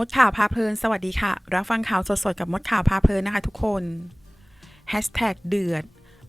มดข่าวพาเพลิน สวัสดีค่ะ รับฟังข่าวสดๆ กับมดข่าวพาเพลินนะคะทุกคนแฮชแท็กเดือด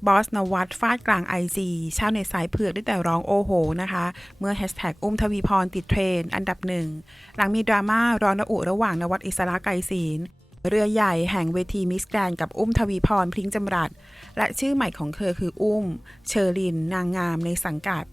บอสนวัตฟาดกลางไอจีชาวในสายเผือกได้แต่ร้องโอโหนะคะ เมื่อแฮชแท็กอุ้มทวีพรติดเทรนด์อันดับหนึ่ง หลังมีดราม่าร้อนระอุระหว่างนวัตอิสระไกรศีลเรือใหญ่แห่งเวทีมิสแกรนกับอุ้มทวีพรพริ้งจำรัด และชื่อใหม่ของเธอคืออุ้ม เชอริน นางงามในสังกัด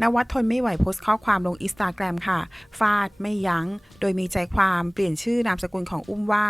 นวัดทนไม่ไหวโพสต์ข้อความลงอินสตาแกรมค่ะ ฟาดไม่ยัง้ง โดยมีใจความเปลี่ยนชื่อนามสกุลของอุ้มว่า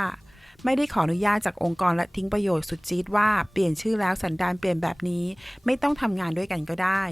ไม่ได้ขออนุญาตจากองค์กรและทิ้งประโยชน์สุดจี๊ดว่าเปลี่ยนชื่อแล้วสันดานเปลี่ยนแบบนี้ ไม่ต้องทำงานด้วยกันก็ได้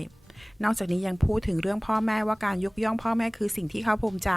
นอกจากนี้ยังพูดถึงเรื่องพ่อแม่ว่าการยกย่องพ่อแม่คือสิ่งที่เขาภูมิใจ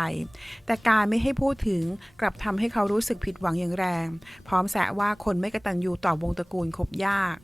แต่การไม่ให้พูดถึงกลับทำให้เขารู้สึกผิดหวังอย่างแรง พร้อมแซะว่าคนไม่กระตัญญูต่อวงตระกูลคบยาก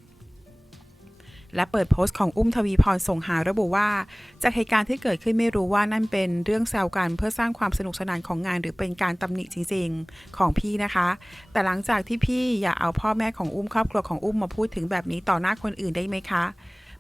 และเปิดโพสต์ของอุ้มทวีพรส่งหาระบุว่า จากเหตุการณ์ที่เกิดขึ้นไม่รู้ว่านั่นเป็นเรื่องแซวกันเพื่อสร้างความสนุกสนานของงาน หรือเป็นการตำหนิจริง ๆ ของพี่นะคะ แต่หลังจากที่พี่อย่าเอาพ่อแม่ของอุ้มครอบครัวของอุ้มมาพูดถึงแบบนี้ต่อหน้าคนอื่นได้ไหมคะ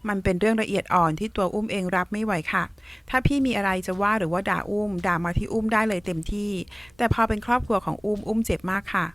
มันเป็นเรื่องละเอียดอ่อนที่ตัวอุ้มเองรับไม่ไหวค่ะ ถ้าพี่มีอะไรจะว่าหรือว่าด่าอุ้ม ด่ามาที่อุ้มได้เลยเต็มที่ แต่พอเป็นครอบครัวของอุ้มอุ้มเจ็บมากค่ะ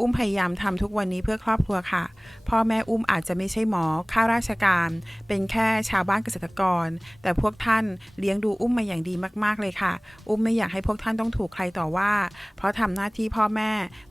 อุ้มพยายามทำทุกวันนี้เพื่อครอบครัวค่ะ พ่อแม่อุ้มอาจจะไม่ใช่หมอ ข้าราชการ เป็นแค่ชาวบ้านเกษตรกร แต่พวกท่านเลี้ยงดูอุ้มมาอย่างดีมากๆเลยค่ะ อุ้มไม่อยากให้พวกท่านต้องถูกใครต่อว่า เพราะทำหน้าที่พ่อแม่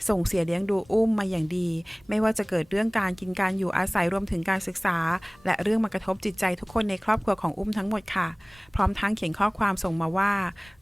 ส่งเสียเลี้ยงดูอุ้มมาอย่างดี ไม่ว่าจะเกิดเรื่องการกินการอยู่อาศัยรวมถึงการศึกษา และเรื่องมากระทบจิตใจทุกคนในครอบครัวของอุ้มทั้งหมดค่ะ พร้อมทั้งเขียนข้อความส่งมาว่า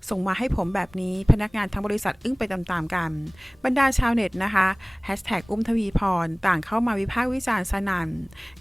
ส่งมาให้ผมแบบนี้พนักงานทั้งบริษัทอึ้งไปตามๆกัน บรรดาชาวเน็ตนะคะอุ้มทวีพร ต่างเข้ามาวิพากษ์วิจารณ์สนั่น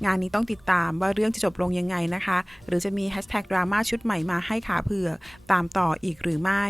งานนี้ต้องติดตามว่าเรื่องจะจบลงยังไงนะคะ หรือจะมีแฮชแท็กดราม่าชุดใหม่มาให้ขาเผือกตามต่ออีกหรือไม่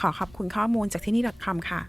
ขอขอบคุณข้อมูลจากที่นี่ .com ค่ะ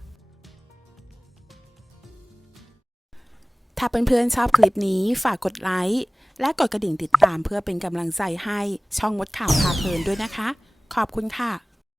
ถ้าเพื่อนๆชอบคลิปนี้ฝากกดไลค์ และกดกระดิ่งติดตามเพื่อเป็นกำลังใจให้ช่องมดข่าวพาเพลินด้วยนะคะ ขอบคุณค่ะ